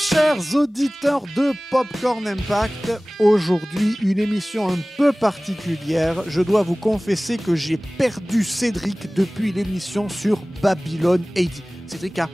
chers auditeurs de Popcorn Impact. Aujourd'hui, une émission un peu particulière. Je dois vous confesser que j'ai perdu Cédric depuis l'émission sur Babylon AD. Cédric a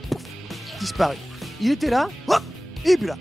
disparu. Il était là, hop, et puis là.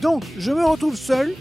Donc, je me retrouve seul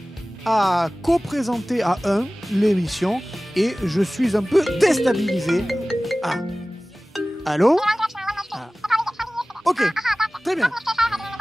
à co-présenter à un l'émission et je suis un peu déstabilisé. Ah. Allô? Ah. Ok, très bien.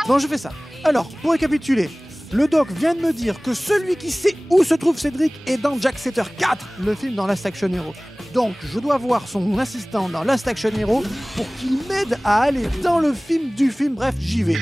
Bon, je fais ça. Alors, pour récapituler, le doc vient de me dire que celui qui sait où se trouve Cédric est dans Jack Setter 4, le film dans Last Action Hero. Donc, je dois voir son assistant dans Last Action Hero pour qu'il m'aide à aller dans le film du film. Bref, j'y vais.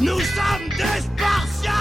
Nous sommes des Spartiates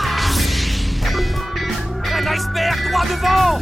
Un iceberg droit devant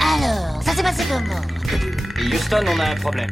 Alors, ça s'est passé comment Houston, on a un problème.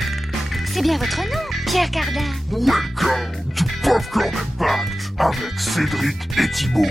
C'est bien votre nom, Pierre Cardin. Welcome to Popcorn Impact avec Cédric et Thibaut.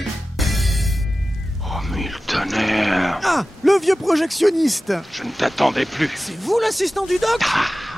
Oh, Miltoner, Ah, le vieux projectionniste je ne t'attendais plus. C'est vous l'assistant du doc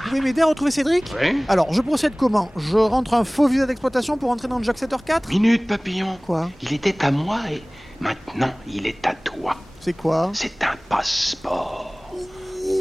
Vous pouvez m'aider à retrouver Cédric Oui Alors, je procède comment Je rentre un faux visa d'exploitation pour entrer dans Jack Setter 4 Minute, papillon. Quoi Il était à moi et maintenant il est à toi. C'est quoi C'est un passeport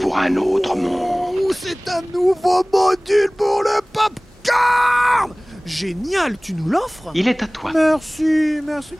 pour un autre monde. Ouh, c'est un nouveau module pour le popcorn Génial, tu nous l'offres Il est à toi. Merci, merci.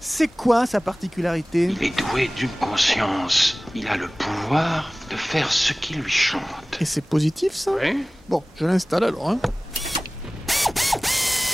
C'est quoi sa particularité? Il est doué d'une conscience. Il a le pouvoir de faire ce qui lui chante. Et c'est positif ça? Oui Bon, je l'installe alors. Hein.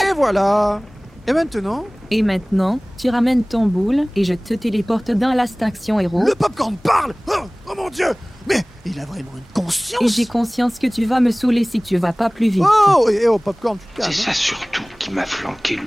Et voilà Et maintenant, Et maintenant, tu ramènes ton boule et je te téléporte dans la station héros. le popcorn parle oh, oh mon dieu Mais il a vraiment une conscience Et j'ai conscience que tu vas me saouler si tu vas pas plus vite. Oh, et oh, popcorn, tu C'est calmes. ça surtout qui m'a flanqué le-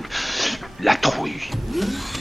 la trouille.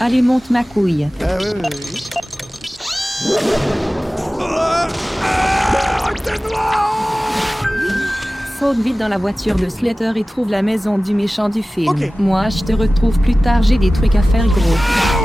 Allez, monte ma couille. hein. Ah, oui, oui, oui. Saute vite dans la voiture de Slater et trouve la maison du méchant du film. Moi, je te retrouve plus tard, j'ai des trucs à faire gros.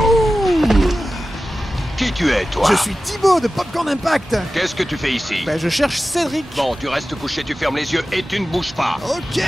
Qui tu es, toi Je suis Thibaut de Popcorn Impact. Qu'est-ce que tu fais ici Ben, je cherche Cédric. Bon, tu restes couché, tu fermes les yeux et tu ne bouges pas. Ok.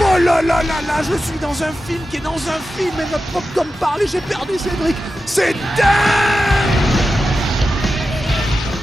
Oh là là là là, je suis dans un film qui est dans un film et notre popcorn parle et j'ai perdu Cédric. C'est dingue.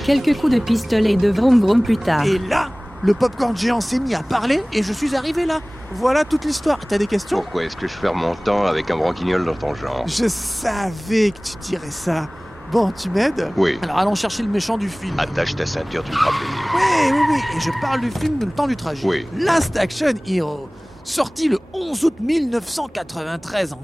Quelques coups de pistolet et de vroom vroom plus tard. Et là, le popcorn géant s'est mis à parler et je suis arrivé là. Voilà toute l'histoire. T'as des questions? Pourquoi est-ce que je perds mon temps avec un branquignol dans ton genre? Je savais que tu dirais ça. Bon, tu m'aides? Oui. Alors allons chercher le méchant du film. Attache ta ceinture, tu me feras plaisir. Oui, oui, oui. Et je parle du film de Le Temps du Tragique. Oui. Last Action Hero. Sorti le 11 août 1993 en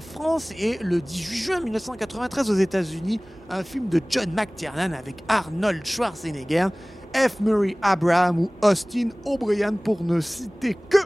France et le 18 juin 1993 aux États-Unis, un film de John McTiernan avec Arnold Schwarzenegger, F. Murray Abraham ou Austin O'Brien pour ne citer que.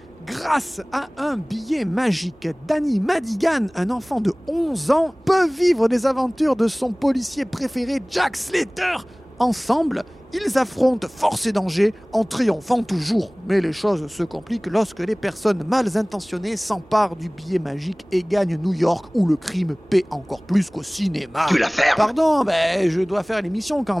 Grâce à un billet magique, Danny Madigan, un enfant de 11 ans, peut vivre des aventures de son policier préféré Jack Slater. Ensemble, ils affrontent force et danger en triomphant toujours. Mais les choses se compliquent lorsque les personnes mal intentionnées s'emparent du billet magique et gagnent New York où le crime paie encore plus qu'au cinéma. Tu la fermes Pardon, ben je dois faire l'émission quand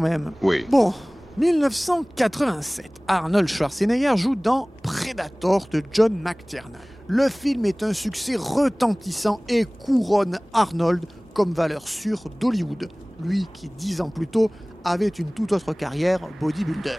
même. Oui. Bon, 1987, Arnold Schwarzenegger joue dans Predator de John McTiernan. Le film est un succès retentissant et couronne Arnold comme valeur sûre d'Hollywood, lui qui dix ans plus tôt avait une toute autre carrière bodybuilder.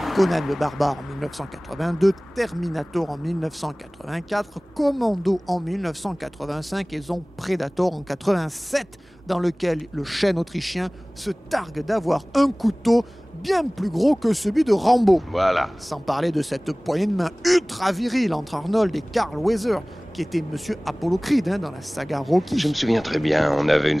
Conan le barbare en 1982, Terminator en 1984, Commando en 1985 et Zon Predator en 87, dans lequel le chêne autrichien se targue d'avoir un couteau bien plus gros que celui de Rambo. Voilà. Sans parler de cette poignée de main ultra virile entre Arnold et Carl Weather, qui était Monsieur Apollo Creed hein, dans la saga Rocky. Je me souviens très bien, on avait une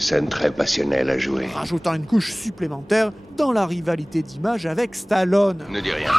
scène très passionnelle à jouer. rajoutant une couche supplémentaire dans la rivalité d'image avec Stallone. Ne dis rien.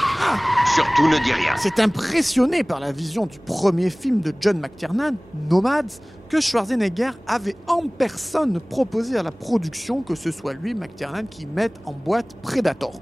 Surtout ne dis rien. C'est impressionné par la vision du premier film de John McTiernan, Nomads, que Schwarzenegger avait en personne proposé à la production que ce soit lui, McTiernan, qui mette en boîte Predator.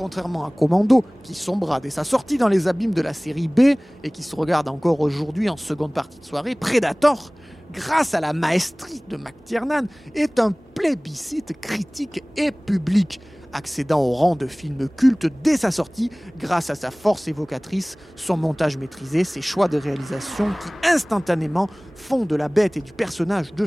Contrairement à Commando, qui sombra dès sa sortie dans les abîmes de la série B et qui se regarde encore aujourd'hui en seconde partie de soirée, Predator, grâce à la maestrie de McTiernan, est un plébiscite critique et public, accédant au rang de film culte dès sa sortie grâce à sa force évocatrice, son montage maîtrisé, ses choix de réalisation qui instantanément font de la bête et du personnage de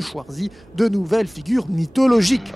Schwarzy de nouvelles figures mythologiques.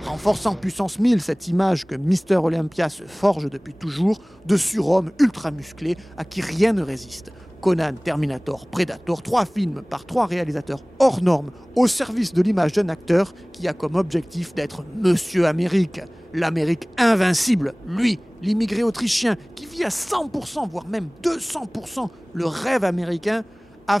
Renforçant puissance 1000 cette image que Mister Olympia se forge depuis toujours de surhomme ultra musclé à qui rien ne résiste. Conan, Terminator, Predator, trois films par trois réalisateurs hors normes au service de l'image d'un acteur qui a comme objectif d'être Monsieur Amérique, l'Amérique invincible, lui, l'immigré autrichien qui vit à 100%, voire même 200% le rêve américain, a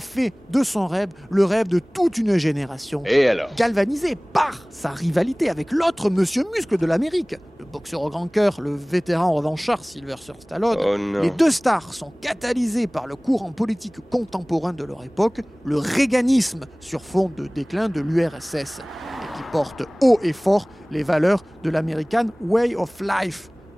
fait de son rêve le rêve de toute une génération Et alors galvanisé par sa rivalité avec l'autre monsieur muscle de l'Amérique, le boxeur au grand cœur, le vétéran revanchard Sylvester Stallone. Oh. Les deux stars sont catalysés par le courant politique contemporain de leur époque, le réganisme sur fond de déclin de l'URSS, et qui porte haut et fort les valeurs de l'American Way of Life.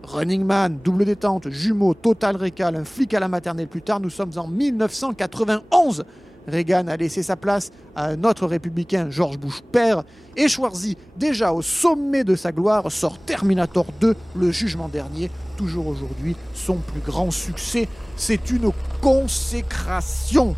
Running Man, double détente, jumeaux, total récal, un flic à la maternelle plus tard, nous sommes en 1991. Reagan a laissé sa place à un autre républicain, George Bush père, et Schwarzy, déjà au sommet de sa gloire, sort Terminator 2, le jugement dernier, toujours aujourd'hui son plus grand succès. C'est une consécration.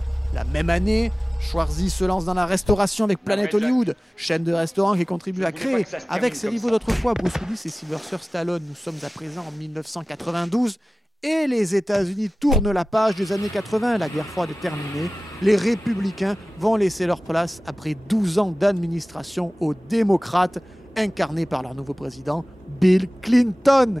La même année, Schwarzy se lance dans la restauration avec Planet Hollywood, chaîne de restaurants qui contribue à créer, avec ses rivaux d'autrefois, Bruce Willis et Sylvester Stallone. Nous sommes à présent en 1992 et les États-Unis tournent la page des années 80. La guerre froide est terminée. Les républicains vont laisser leur place après 12 ans d'administration aux démocrates, incarnés par leur nouveau président, Bill Clinton.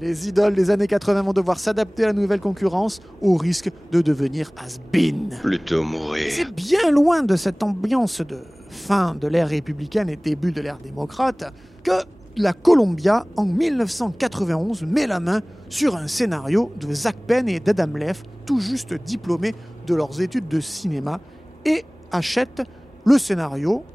Les idoles des années 80 vont devoir s'adapter à la nouvelle concurrence au risque de devenir has-been. Plutôt mourir. C'est bien loin de cette ambiance de fin de l'ère républicaine et début de l'ère démocrate que la Columbia, en 1991, met la main sur un scénario de Zach Penn et d'Adam Leff, tout juste diplômés de leurs études de cinéma, et achète le scénario,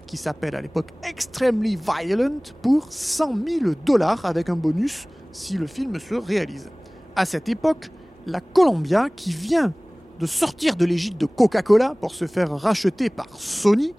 qui s'appelle à l'époque Extremely Violent, pour 100 000 dollars avec un bonus si le film se réalise. À cette époque, la Columbia, qui vient de sortir de l'égide de Coca-Cola pour se faire racheter par Sony,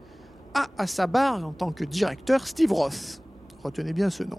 a à sa barre en tant que directeur Steve Roth. Retenez bien ce nom.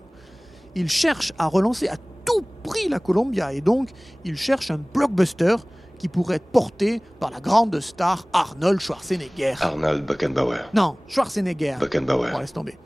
Il cherche à relancer à tout prix la Columbia et donc il cherche un blockbuster qui pourrait être porté par la grande star Arnold Schwarzenegger. Arnold Buckenbauer. Non, Schwarzenegger. Buckenbauer. Bon, laisse tomber.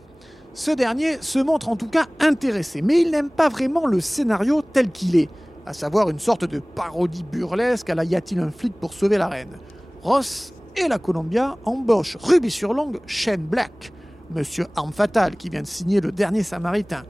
Ce dernier se montre en tout cas intéressé, mais il n'aime pas vraiment le scénario tel qu'il est, à savoir une sorte de parodie burlesque à la Y a-t-il un flic pour sauver la reine Ross et la Columbia embauchent Ruby sur longue Shane Black, monsieur Arme Fatale qui vient de signer Le Dernier Samaritain,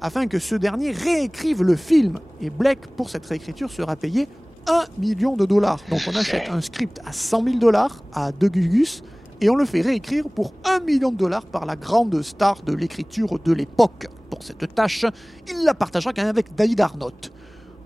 afin que ce dernier réécrive le film. Et Black, pour cette réécriture, sera payé 1 million de dollars. Donc on achète un script à 100 000 dollars à De Gugus et on le fait réécrire pour 1 million de dollars par la grande star de l'écriture de l'époque. Pour cette tâche, il la partagera quand même avec David Arnott.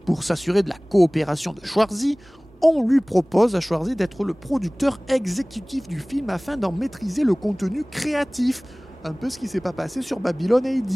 Pour s'assurer de la coopération de Schwarzy, on lui propose à Schwarzy d'être le producteur exécutif du film afin d'en maîtriser le contenu créatif. Un peu ce qui s'est pas passé sur Babylon AD.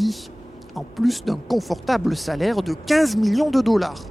En plus d'un confortable salaire de 15 millions de dollars.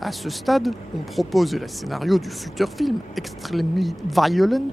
À ce stade, on propose le scénario du futur film Extremely Violent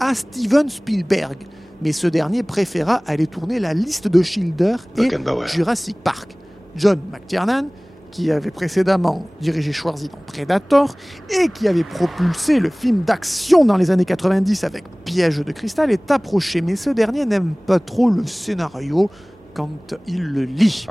à Steven Spielberg, mais ce dernier préféra aller tourner la liste de Schilder et. Jurassic Park. John McTiernan, qui avait précédemment dirigé Schwarzy dans Predator et qui avait propulsé le film d'action dans les années 90 avec Piège de cristal, est approché, mais ce dernier n'aime pas trop le scénario quand il le lit.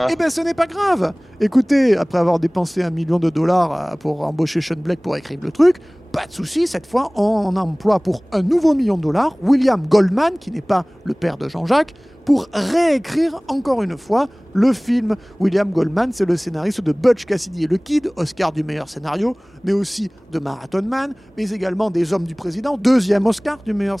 Eh bien, ce n'est pas grave. Écoutez, après avoir dépensé un million de dollars euh, pour embaucher Sean Black pour écrire le truc, pas de souci. Cette fois, on emploie pour un nouveau million de dollars William Goldman, qui n'est pas le père de Jean-Jacques, pour réécrire encore une fois le film. William Goldman, c'est le scénariste de Butch Cassidy et le Kid, Oscar du meilleur scénario, mais aussi de Marathon Man, mais également des Hommes du Président, deuxième Oscar du meilleur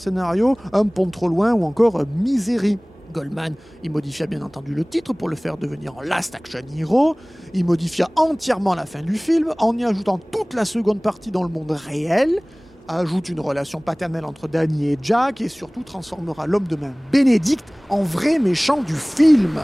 scénario, Un pont trop loin ou encore Misery. Goldman, il modifia bien entendu le titre pour le faire devenir en Last Action Hero. Il modifia entièrement la fin du film en y ajoutant toute la seconde partie dans le monde réel. Ajoute une relation paternelle entre Danny et Jack et surtout transformera l'homme de main Bénédicte en vrai méchant du film.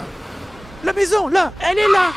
La maison, là, elle est là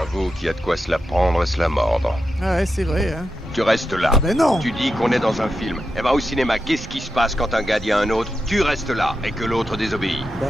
Avoue qu'il y a de quoi se la prendre et se la mordre. Ah Ouais, c'est vrai, hein. Tu restes là. Ah ben non Tu dis qu'on est dans un film. Eh ben au cinéma, qu'est-ce qui se passe quand un gars dit à un autre Tu restes là et que l'autre désobéit? Bah,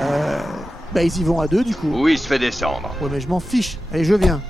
Bah ils y vont à deux du coup. Où il se fait descendre Ouais mais je m'en fiche. Allez je viens.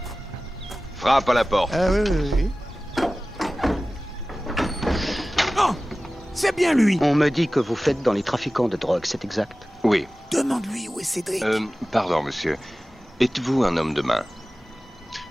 Frappe à la porte. Ah oui oui oui. Oh C'est bien lui On me dit que vous faites dans les trafiquants de drogue, c'est exact Oui. Demande-lui où est Cédric. Euh, pardon, monsieur. Êtes-vous un homme de main?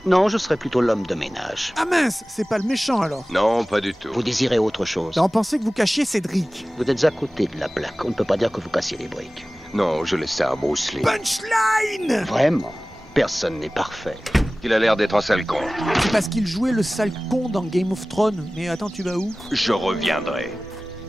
Non, je serais plutôt l'homme de ménage. Ah mince, c'est pas le méchant alors. Non, pas du tout. Vous désirez autre chose on pensait que vous cachiez Cédric. Vous êtes à côté de la plaque, on ne peut pas dire que vous cassiez les briques. Non, je laisse ça à Bruce Lee. Punchline Vraiment Personne n'est parfait. Il a l'air d'être un sale con. C'est parce qu'il jouait le sale con dans Game of Thrones. Mais attends, tu vas où? Je reviendrai.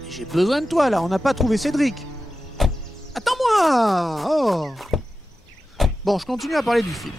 J'ai besoin de toi là, on n'a pas trouvé Cédric. Attends-moi Oh Bon, je continue à parler du film.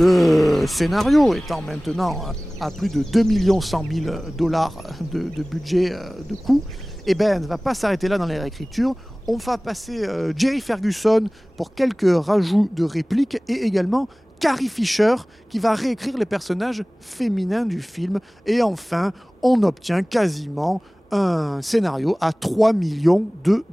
Le scénario étant maintenant à plus de 2 100 000 dollars de, de budget euh, de coût, eh ben, ne va pas s'arrêter là dans les réécritures. On va passer euh, Jerry Ferguson pour quelques rajouts de répliques et également Carrie Fisher qui va réécrire les personnages féminins du film. Et enfin, on obtient quasiment un scénario à 3 millions de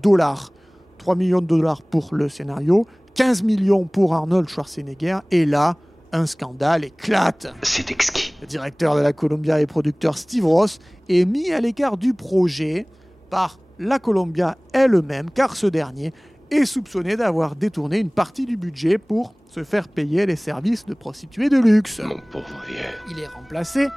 dollars. 3 millions de dollars pour le scénario, 15 millions pour Arnold Schwarzenegger, et là, un scandale éclate. C'est exquis. Le directeur de la Columbia et producteur Steve Ross est mis à l'écart du projet par la Columbia elle-même, car ce dernier est soupçonné d'avoir détourné une partie du budget pour se faire payer les services de prostituées de luxe. Mon pauvre vieux. Il est remplacé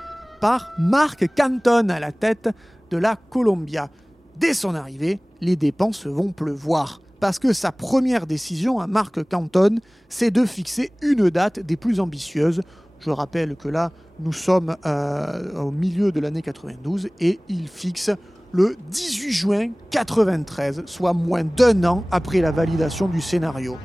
par Mark Canton à la tête de la Columbia. Dès son arrivée, les dépenses vont pleuvoir. Parce que sa première décision à Mark Canton, c'est de fixer une date des plus ambitieuses. Je rappelle que là, nous sommes euh, au milieu de l'année 92 et il fixe le 18 juin 93, soit moins d'un an après la validation du scénario.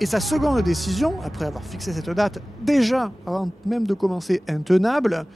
Et sa seconde décision, après avoir fixé cette date déjà avant même de commencer intenable,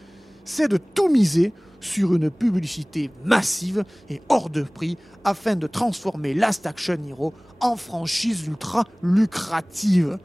c'est de tout miser sur une publicité massive et hors de prix afin de transformer Last Action Hero en franchise ultra lucrative.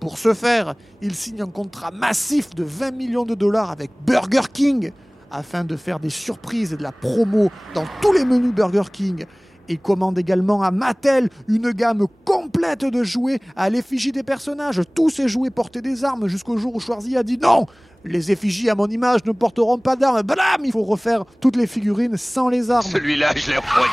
Pour ce faire, il signe un contrat massif de 20 millions de dollars avec Burger King afin de faire des surprises et de la promo dans tous les menus Burger King. Il commande également à Mattel une gamme complète de jouets à l'effigie des personnages. Tous ces jouets portaient des armes jusqu'au jour où Schwarzy a dit non Les effigies à mon image ne porteront pas d'armes. Blam Il faut refaire toutes les figurines sans les armes. Celui-là, je l'ai refroidi.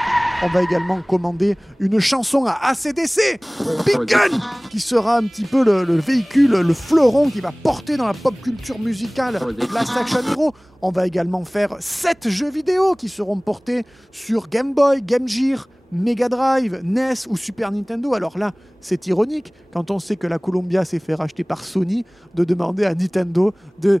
On va également commander une chanson à ACDC, Big Gun, qui sera un petit peu le, le véhicule, le fleuron qui va porter dans la pop culture musicale Last Action Hero. On va également faire 7 jeux vidéo qui seront portés sur Game Boy, Game Gear, Mega Drive, NES ou Super Nintendo. Alors là, c'est ironique quand on sait que la Columbia s'est fait racheter par Sony de demander à Nintendo de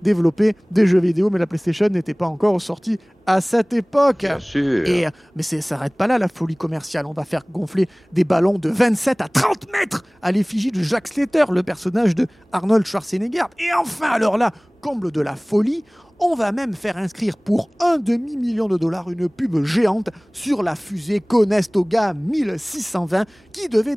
développer des jeux vidéo, mais la PlayStation n'était pas encore sortie à cette époque. Bien sûr. Et, euh, mais ça s'arrête pas là, la folie commerciale. On va faire gonfler des ballons de 27 à 30 mètres à l'effigie de Jack Slater, le personnage de Arnold Schwarzenegger. Et enfin, alors là, comble de la folie, on va même faire inscrire pour un demi-million de dollars une pub géante sur la fusée Conestoga 1620 qui devait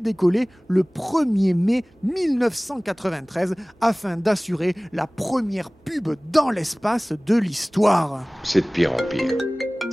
décoller le 1er mai 1993 afin d'assurer la première pub dans l'espace de l'histoire. C'est de pire en pire.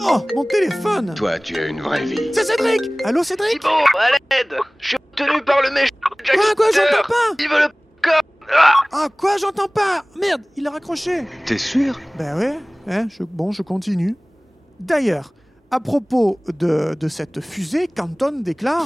Oh, mon téléphone! Toi, tu as une vraie vie. C'est Cédric! Allô Cédric? Bon, à l'aide. Je suis tenu par le méchant Jack Quoi, quoi, j'entends pas? Il veut le corps Ah quoi, j'entends pas Merde, il a raccroché T'es sûr? Ben ouais, hein, je- bon, je continue. D'ailleurs, à propos de, de cette fusée, Canton déclare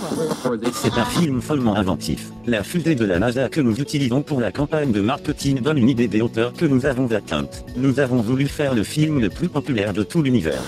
C'est un film follement inventif. La fusée de la NASA que nous utilisons pour la campagne de marketing donne une idée des hauteurs que nous avons atteintes. Nous avons voulu faire le film le plus populaire de tout l'univers.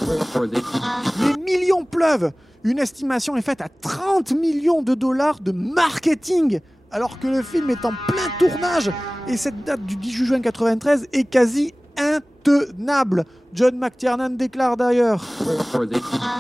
Les millions pleuvent Une estimation est faite à 30 millions de dollars de marketing alors que le film est en plein tournage et cette date du 18 juin 93 est quasi intenable. John McTiernan déclare d'ailleurs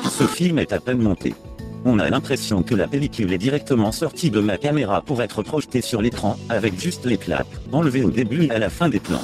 Ce film est à peine monté. On a l'impression que la pellicule est directement sortie de ma caméra pour être projetée sur l'écran, avec juste les claps, enlevés au début et à la fin des plans.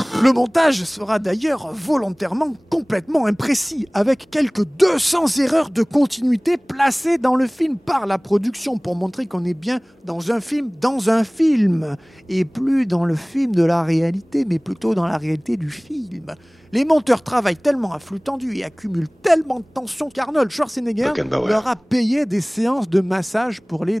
Le montage sera d'ailleurs volontairement complètement imprécis, avec quelques 200 erreurs de continuité placées dans le film par la production pour montrer qu'on est bien dans un film, dans un film, et plus dans le film de la réalité, mais plutôt dans la réalité du film. Les monteurs travaillent tellement à flux tendu et accumulent tellement de tension qu'Arnold Schwarzenegger leur a payé des séances de massage pour les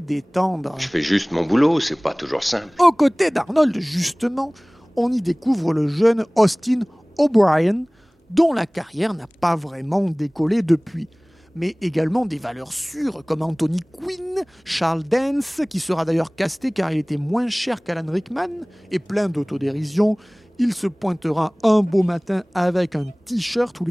détendre. Je fais juste mon boulot, c'est pas toujours simple. Aux côtés d'Arnold, justement, on y découvre le jeune Austin O'Brien, dont la carrière n'a pas vraiment décollé depuis. Mais également des valeurs sûres comme Anthony Quinn, Charles Dance, qui sera d'ailleurs casté car il était moins cher qu'Alan Rickman, et plein d'autodérision. Il se pointera un beau matin avec un t-shirt où il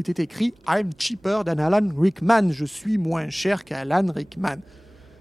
était écrit I'm cheaper than Alan Rickman, je suis moins cher qu'Alan Rickman.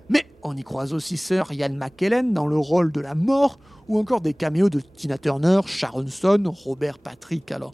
Mais on y croise aussi Sir Ian McKellen dans le rôle de la mort, ou encore des caméos de Tina Turner, Sharon Stone, Robert Patrick. Alors,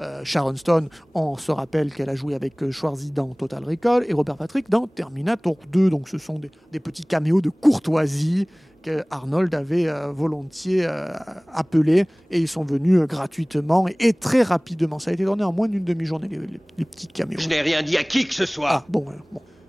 euh, Sharon Stone, on se rappelle qu'elle a joué avec euh, Schwarzy dans Total Recall, et Robert Patrick dans Terminator 2. Donc ce sont des, des petits caméos de courtoisie que Arnold avait euh, volontiers euh, appelés, et ils sont venus euh, gratuitement et, très rapidement. Ça a été tourné en moins d'une demi-journée, les, les- les petits caméos. Je n'ai rien dit à qui que ce soit. Ah, bon.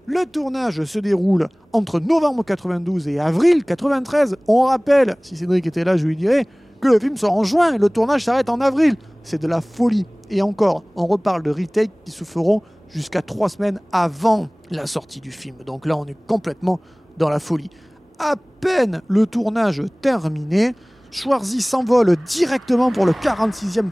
Le tournage se déroule entre novembre 92 et avril 93. On rappelle, si Cédric était là, je lui dirais que le film sort en juin et le tournage s'arrête en avril. C'est de la folie. Et encore, on reparle de retakes qui se feront jusqu'à trois semaines avant la sortie du film. Donc là, on est complètement dans la folie. À peine le tournage terminé, Schwarzy s'envole directement pour le 46e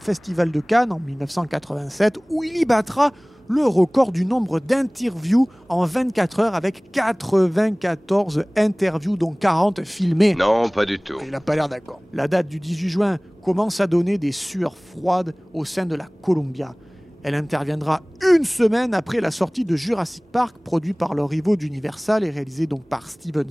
Festival de Cannes en 1987, où il y battra le record du nombre d'interviews en 24 heures avec 94 interviews, dont 40 filmées. Non, pas du tout. Il n'a pas l'air d'accord. La date du 18 juin commence à donner des sueurs froides au sein de la Columbia. Elle interviendra une semaine après la sortie de Jurassic Park, produit par leurs rivaux d'Universal et réalisé donc par Steven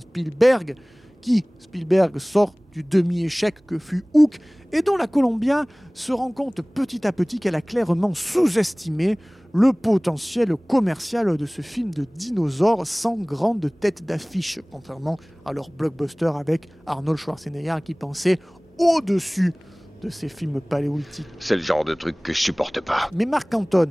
Spielberg, qui, Spielberg, sort du demi-échec que fut Hook et dont la Columbia se rend compte petit à petit qu'elle a clairement sous-estimé le potentiel commercial de ce film de dinosaures sans grande tête d'affiche, contrairement à leur blockbuster avec Arnold Schwarzenegger qui pensait au-dessus de ces films paléolithiques. C'est le genre de truc que je supporte pas. Mais Mark Anton,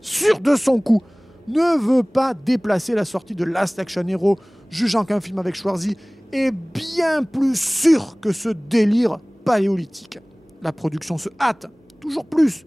sûr de son coup, ne veut pas déplacer la sortie de Last Action Hero, jugeant qu'un film avec Schwarzy est bien plus sûr que ce délire paléolithique. La production se hâte, toujours plus.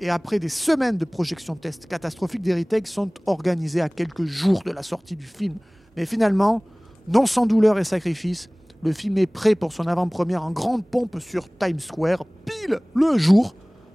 Et après des semaines de projections tests catastrophiques, des retakes sont organisés à quelques jours de la sortie du film. Mais finalement, non sans douleur et sacrifice, le film est prêt pour son avant-première en grande pompe sur Times Square, pile le jour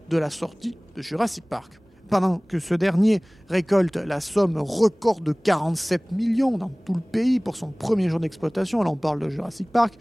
de la sortie de Jurassic Park. Pendant que ce dernier récolte la somme record de 47 millions dans tout le pays pour son premier jour d'exploitation, là on parle de Jurassic Park,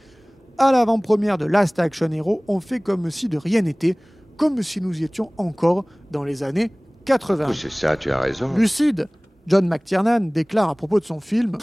à l'avant-première de Last Action Hero, on fait comme si de rien n'était, comme si nous y étions encore dans les années 80. Oui, c'est ça, tu as raison. Lucide, John McTiernan déclare à propos de son film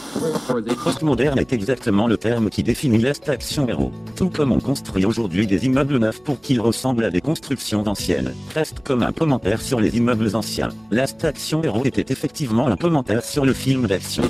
Postmoderne est exactement le terme qui définit l'Est Action Hero. Tout comme on construit aujourd'hui des immeubles neufs pour qu'ils ressemblent à des constructions anciennes. Presque comme un commentaire sur les immeubles anciens. L'Est Action Hero était effectivement un commentaire sur le film d'action.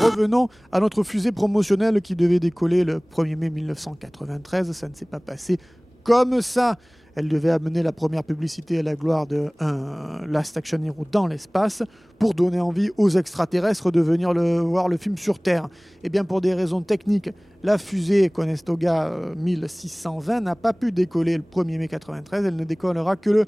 Revenons à notre fusée promotionnelle qui devait décoller le 1er mai 1993. Ça ne s'est pas passé comme ça. Elle devait amener la première publicité à la gloire de un Last Action Hero dans l'espace pour donner envie aux extraterrestres de venir voir le film sur Terre. Et bien pour des raisons techniques, la fusée Conestoga euh, 1620 n'a pas pu décoller le 1er mai 93. Elle ne décollera que le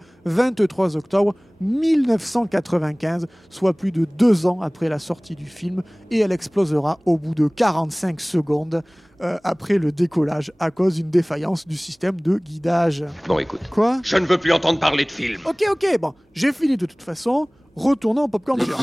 23 octobre 1995, soit plus de deux ans après la sortie du film, et elle explosera au bout de 45 secondes euh, après le décollage à cause d'une défaillance du système de guidage. Bon, écoute. Quoi? Je ne veux plus entendre parler de film. Ok, ok, bon, j'ai fini de toute façon. Retournons au popcorn géant.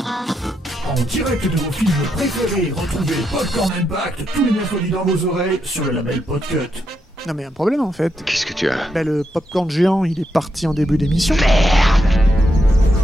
En direct de vos films préférés, retrouvez Popcorn Impact tous les mercredis dans vos oreilles sur le label Podcut. Non mais un problème en fait. Qu'est-ce que tu as? Ben, le popcorn géant, il est parti en début d'émission.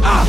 Ah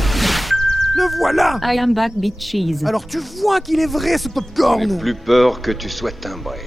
Le voilà I am back bitches. Alors tu vois qu'il est vrai ce popcorn J'ai plus peur que tu sois timbré.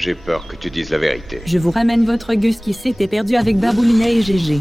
J'ai peur que tu dises la vérité. Je vous ramène votre Gus qui s'était perdu avec Baboulinet et GG.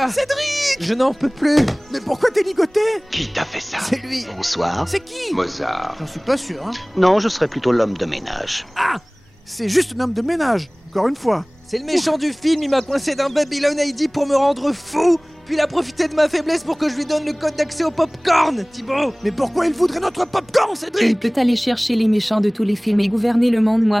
Cédric Je n'en peux plus Mais pourquoi t'es ligoté Qui t'a fait ça C'est lui Bonsoir. C'est qui Mozart. J'en suis pas sûr, hein. Non, je serais plutôt l'homme de ménage. Ah C'est juste un homme de ménage, encore une fois. C'est le méchant du film, il m'a coincé d'un Babylon ID pour me rendre fou Puis il a profité de ma faiblesse pour que je lui donne le code d'accès au popcorn, Thibaut Mais pourquoi il voudrait notre popcorn, Il Cédric peut aller chercher les méchants de tous les films et gouverner le monde. Moi,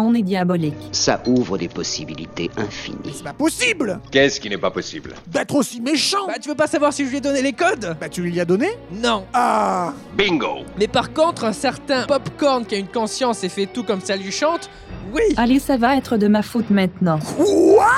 on est diabolique. Ça ouvre des possibilités infinies. C'est pas possible Qu'est-ce qui n'est pas possible? D'être aussi méchant Bah tu veux pas savoir si je lui ai donné les codes? Bah tu lui as donné? Non. Ah Bingo Mais par contre, un certain popcorn qui a une conscience et fait tout comme ça lui chante, oui Allez, ça va être de ma faute maintenant.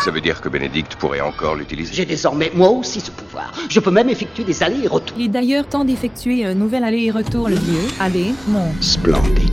Ça veut dire que Bénédicte pourrait encore l'utiliser. J'ai désormais moi aussi ce pouvoir. Je peux même effectuer des allers et retours. Il est d'ailleurs temps d'effectuer un nouvel aller et retour, le vieux. Allez, mon. Splendide.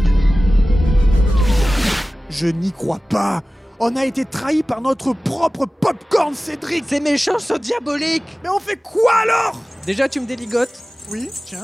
Je n'y crois pas On a été trahi par notre propre popcorn, Cédric Ces méchants sont diaboliques Mais on fait quoi alors? Déjà, tu me déligotes. Oui, tiens.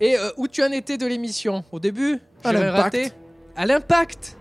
Et euh, où tu en étais de l'émission? Au début? À J'avais l'impact. raté À l'impact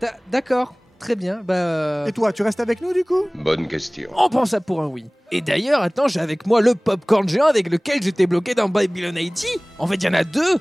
D'a- D'accord, très bien. Bah. euh, Et toi, tu restes avec nous du coup? Bonne question. On prend ça pour un oui. Et d'ailleurs, attends, j'ai avec moi le popcorn géant avec lequel j'étais bloqué dans Babylon Haiti. En fait, il y en a deux.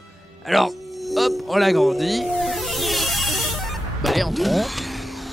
Alors, hop, on l'agrandit. Bah, et entrons.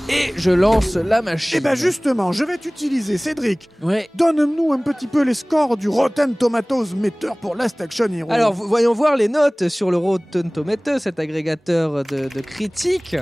Et je lance la machine. Eh ben justement, je vais t'utiliser, Cédric. Ouais. Donne-nous un petit peu les scores du Rotten Tomatoes metteur pour Last Action Hero. Alors, vo- voyons voir les notes sur le Rotten Tomatoes, cet agrégateur de, de critiques.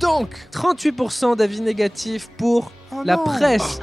Donc, 38% d'avis négatifs pour Oh la non. presse.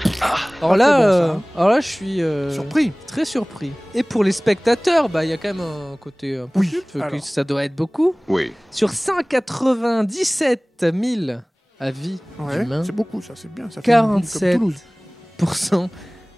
alors, Pas là, très bon, ça, euh, alors là, je suis euh, Surpris. très surpris. Et pour les spectateurs, bah, il y a quand même un côté un peu Oui, culte, que alors. ça doit être beaucoup. Oui. Sur 197 000 avis Ouais, humains, c'est beaucoup ça, c'est bien. Ça fait une ville comme 47 Toulouse.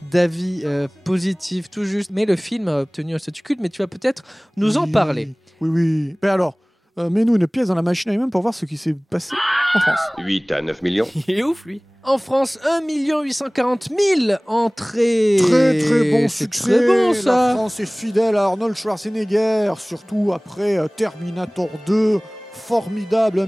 d'avis euh, positifs, tout juste. Mais le film a obtenu un statut culte, mais tu vas peut-être nous en parler. Oui, oui. Ben alors, euh, mets-nous une pièce dans la machine à humains pour voir ce qui s'est passé en France. 8 à 9 millions. Il est ouf, lui. En France, 1 840 000 entrées. Très très bon succès. très bon, La ça. France est fidèle à Arnold Schwarzenegger, surtout après euh, Terminator 2. Formidable, 1,8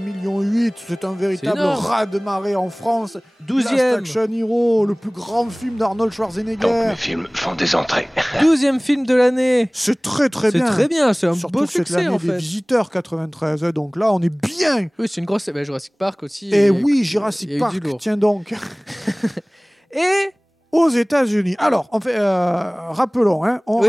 million. C'est un véritable énorme. raz-de-marée en France. Last 12e, Action Hero, le plus grand film d'Arnold Donc Schwarzenegger. mes films font des entrées. 12e film de l'année. C'est très très C'est bien. très bien, c'est un Surtout beau c'est succès l'année en des fait. visiteurs 93, hein, donc là on est bien. Oui, c'est une grosse. bah, Jurassic Park aussi. Et il- oui, Jurassic Park, tiens donc. Et aux États-Unis. Alors, en fait, euh, rappelons, hein, on Oui.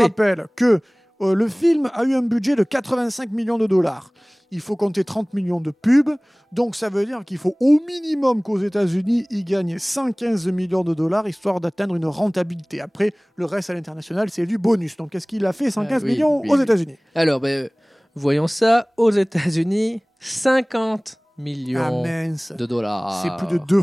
rappelle que euh, le film a eu un budget de 85 millions de dollars. Il faut compter 30 millions de pubs, donc ça veut dire qu'il faut au minimum qu'aux États-Unis, ils gagnent 115 millions de dollars histoire d'atteindre une rentabilité. Après, le reste à l'international, c'est du bonus. Donc, qu'est-ce qu'il a fait 115 Ah oui, millions oui, aux oui. États-Unis? Alors, ben, voyons ça. Aux États-Unis, 50 millions Ah de dollars. C'est plus de deux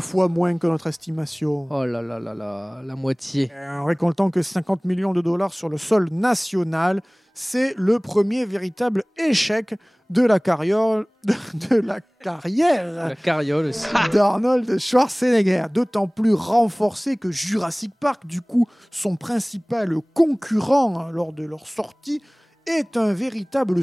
fois moins que notre estimation. Oh là là là là, la moitié. En récoltant que 50 millions de dollars sur le sol national, c'est le premier véritable échec de la carrière, de, la carrière La carriole aussi. d'Arnold Schwarzenegger, d'autant plus renforcé que Jurassic Park, du coup, son principal concurrent hein, lors de leur sortie, est un véritable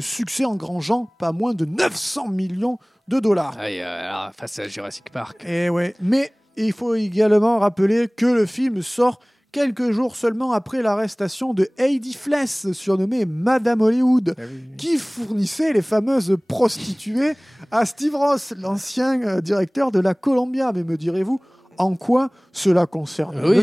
succès engrangeant pas moins de 900 millions de dollars. Aïe, euh, face à Jurassic Park. Et ouais, mais il faut également rappeler que le film sort quelques jours seulement après l'arrestation de Heidi Fless, surnommée Madame Hollywood, qui fournissait les fameuses prostituées à Steve Ross, l'ancien euh, directeur de la Columbia. Mais me direz-vous, en quoi cela concerne Oui. le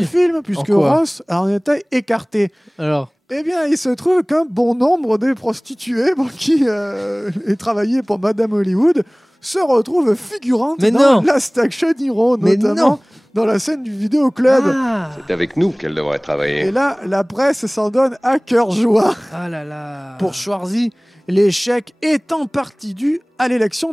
film, puisque Ross en était écarté? Alors, eh bien, il se trouve qu'un bon nombre des prostituées qui euh, travaillé pour Madame Hollywood se retrouvent figurantes Mais dans non. Last Action Hero, Mais notamment non. dans la scène du vidéoclub. ah, C'est avec nous qu'elle devrait Et travailler. là, la presse s'en donne à cœur joie. ah là là. Pour Schwarzy, l'échec est en partie dû à l'élection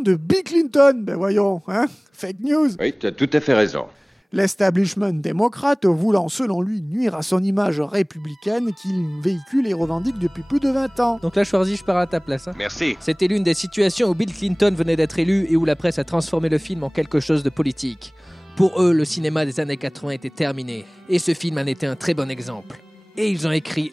de Bill Clinton. Ben voyons, hein Fake news. Oui, tu as tout à fait raison. L'establishment démocrate voulant, selon lui, nuire à son image républicaine qu'il véhicule et revendique depuis plus de 20 ans. Donc là, Schwarzy, je pars à ta place. hein. Merci. C'était l'une des situations où Bill Clinton venait d'être élu et où la presse a transformé le film en quelque chose de politique. Pour eux, le cinéma des années 80 était terminé, et ce film en était un très bon exemple. Et ils ont écrit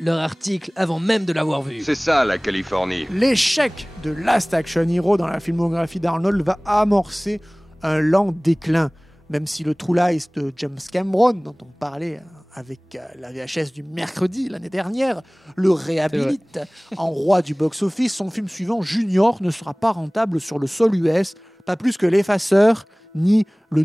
leur article avant même de l'avoir vu. C'est ça, la Californie. L'échec de Last Action Hero dans la filmographie d'Arnold va amorcer un lent déclin, même si le True Lies de James Cameron, dont on parlait euh, avec euh, la VHS du mercredi l'année dernière, le réhabilite en roi du box-office. Son film suivant, Junior, ne sera pas rentable sur le sol US, pas plus que L'Effaceur, ni le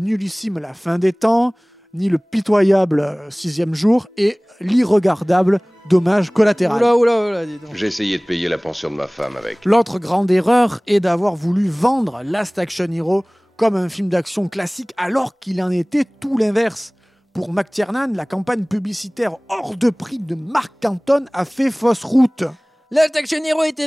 nullissime La fin des temps, ni le pitoyable euh, sixième jour et l'irregardable dommage collatéral. Oula, oula, oula, dis donc. J'ai essayé de payer la pension de ma femme avec. L'autre grande erreur est d'avoir voulu vendre Last Action Hero comme un film d'action classique alors qu'il en était tout l'inverse. Pour McTiernan, la campagne publicitaire hors de prix de Mark Canton a fait fausse route. Last Action Hero était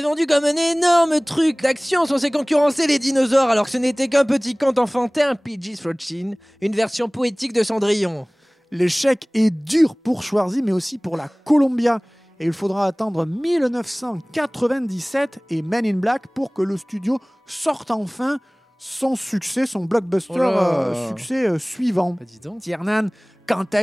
vendu comme un énorme truc d'action censé concurrencer les dinosaures alors que ce n'était qu'un petit conte enfantin PG-13, une version poétique de Cendrillon. L'échec est dur pour Schwarzy, mais aussi pour la Columbia. Et il faudra attendre 1997 et Men in Black pour que le studio sorte enfin son succès, son blockbuster Oh euh, succès euh, suivant. Bah, dis donc. Tiernan, quant à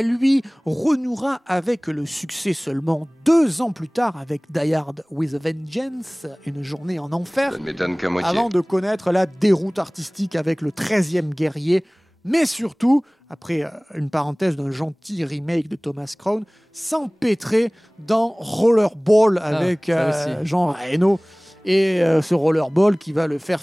lui, renouera avec le succès seulement deux ans plus tard avec Die Hard with a Vengeance, une journée en enfer ne avant de connaître la déroute artistique avec le 13e guerrier, mais surtout, après euh, une parenthèse d'un gentil remake de Thomas Crown, s'empêtrer dans Rollerball avec euh, aussi. Jean Reno. Et euh, ce Rollerball qui va le faire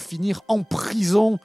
finir en prison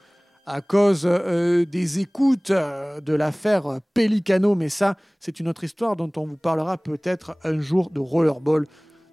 à cause euh, des écoutes euh, de l'affaire Pelicano. Mais ça, c'est une autre histoire dont on vous parlera peut-être un jour de Rollerball.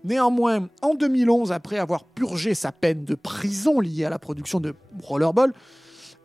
Néanmoins, en 2011, après avoir purgé sa peine de prison liée à la production de Rollerball,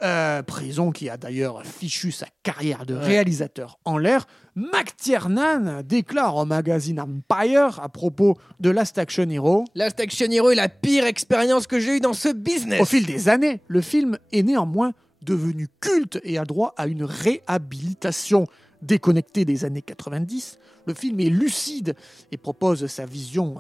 euh, prison qui a d'ailleurs fichu sa carrière de réalisateur en l'air, McTiernan déclare au magazine Empire à propos de Last Action Hero Last Action Hero est la pire expérience que j'ai eue dans ce business. au fil des années, le film est néanmoins devenu culte et a droit à une réhabilitation. Déconnecté des années 90, le film est lucide et propose sa vision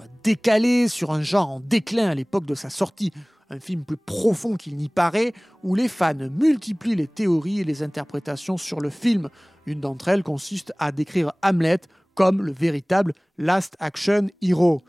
décalée sur un genre en déclin à l'époque de sa sortie. Un film plus profond qu'il n'y paraît, où les fans multiplient les théories et les interprétations sur le film. Une d'entre elles consiste à décrire Hamlet comme le véritable Last Action Hero.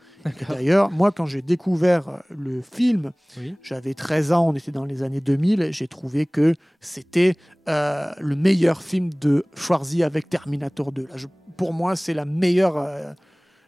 D'ailleurs, moi, quand j'ai découvert euh, le film, Oui. j'avais 13 ans, on était dans les années 2000, j'ai trouvé que c'était euh, le meilleur film de Schwarzy avec Terminator 2. Là, je- pour moi, c'est la meilleure, euh,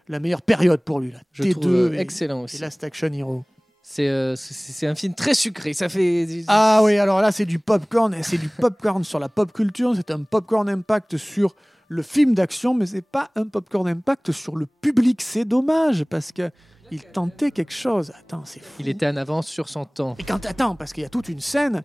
la meilleure période pour lui. Là. Je T2 trouve euh, et- excellent et aussi. Last Action Hero. C'est euh, c'est- un film très sucré. Ça fait. Ah oui, alors là, c'est du popcorn, et c'est du popcorn sur la pop culture, c'est un popcorn impact sur le film d'action, mais c'est pas un popcorn impact sur le public. C'est dommage, parce que il tentait quelque chose. Attends, c'est fou. Il était en avance sur son temps. Et quand attends, parce qu'il y a toute une scène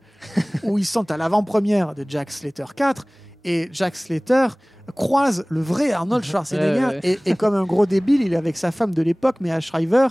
où ils sont à l'avant-première de Jack Slater 4 et Jack Slater croise le vrai Arnold Schwarzenegger Ouais, ouais. Et, et comme un gros débile, il est avec sa femme de l'époque, mais à Shriver,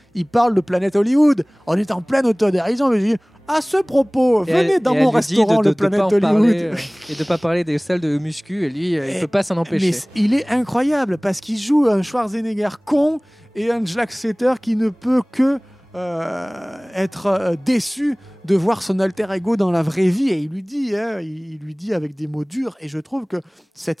il parle de Planète Hollywood. On est en pleine autodérision, mais je dis à ce propos, Et venez elle- dans mon restaurant, de- de- le Planète Hollywood. parler, euh, et de pas parler des salles de muscu. Et lui, euh, il peut pas s'en empêcher. Mais il est incroyable parce qu'il joue un Schwarzenegger con et un Jack Slater qui ne peut que euh, être euh, déçu de voir son alter ego dans la vraie vie et il lui dit, hein, il il lui dit avec des mots durs et je trouve que cette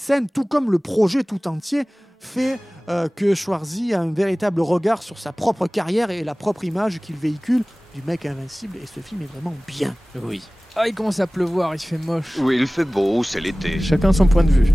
scène, tout comme le projet tout entier, fait euh, que Schwarzy a un véritable regard sur sa propre carrière et la propre image qu'il véhicule du mec invincible et ce film est vraiment bien. Oui. Ah, il commence à pleuvoir, il fait moche. Oui, il fait beau, c'est l'été. Chacun son point de vue.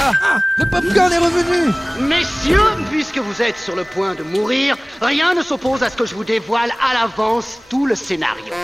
Ah, Le popcorn est revenu Messieurs, puisque vous êtes sur le point de mourir, rien ne s'oppose à ce que je vous dévoile à l'avance tout le scénario.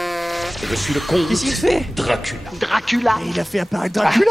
Je suis le comte Qu'est-ce qu'il fait? Dracula. Dracula Et il a fait apparaître Dracula?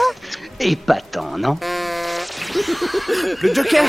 Épatant, non? Le Joker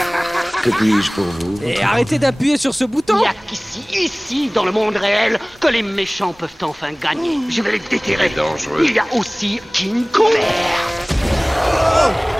Que puis-je pour vous? Et arrêtez d'appuyer sur ce Il bouton n'y a qu'ici, ici, dans le monde réel, que les méchants peuvent enfin gagner. Je vais les déterrer. C'est dangereux. Il y a aussi King Kong.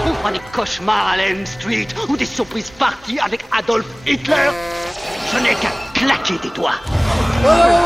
On fera des cauchemars à Elm Street ou des surprises parties avec Adolf Hitler. Je n'ai qu'à claquer des doigts.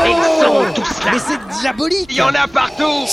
Et ils seront tous là. Mais c'est diabolique Il y en a partout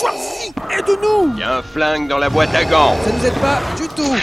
Aide-nous Il y a un flingue dans la boîte à gants. Ça nous aide pas du tout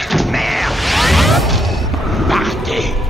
Partez.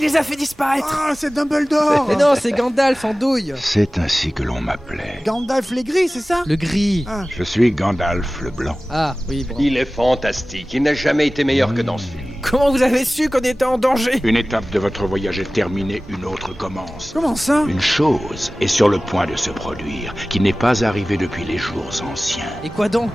Il les a fait disparaître Ah, c'est Dumbledore Mais non, c'est Gandalf en douille C'est ainsi que l'on m'appelait. Gandalf les gris, c'est ça? Le gris Ah. Je suis Gandalf le Blanc. Ah, oui, bon. Il est fantastique. Il n'a jamais été meilleur que dans ce film. Comment vous avez su qu'on était en danger? Une étape de votre voyage est terminée, une autre commence. Comment ça? Une chose est sur le point de se produire, qui n'est pas arrivée depuis les jours anciens. Et quoi donc?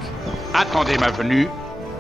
Attendez ma venue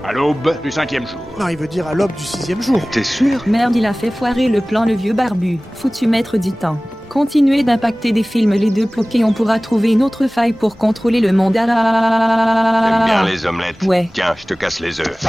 à l'aube du cinquième jour. Non, il veut dire à l'aube du sixième jour. T'es sûr? Merde, il a fait foirer le plan le vieux barbu. Foutu maître du temps. continuer d'impacter des films les deux bloqués, on pourra trouver une autre faille pour contrôler le monde. J'aime Ah. bien les omelettes? Ouais. Tiens, je te casse les œufs.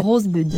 Rosebud.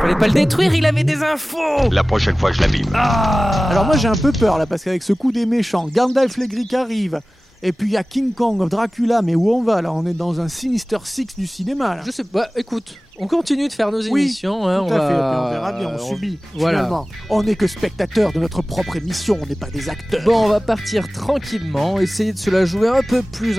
Fallait pas le détruire, il avait des infos La prochaine fois, je l'abîme. Alors moi j'ai un peu peur là parce qu'avec ce coup des méchants, Gandalf les arrive, et puis il y a King Kong, Dracula, mais où on va là? On est dans un Sinister Six du cinéma là. Je sais pas, écoute, on continue de faire nos Oui, émissions. hein, Tout on à fait, va- puis on verra bien, on, subit. Voilà. Finalement, on n'est que spectateurs de notre propre émission, on n'est pas des acteurs. Bon, on va partir tranquillement, essayer de se la jouer un peu plus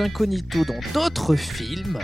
incognito dans d'autres films.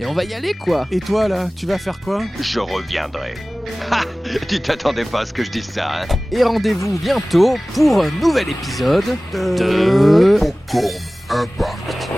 Et on va y aller quoi Et toi là, tu vas faire quoi? Je reviendrai. Ha Tu t'attendais pas à ce que je dise ça, hein? Et rendez-vous bientôt pour un nouvel épisode de... de... Popcorn Impact.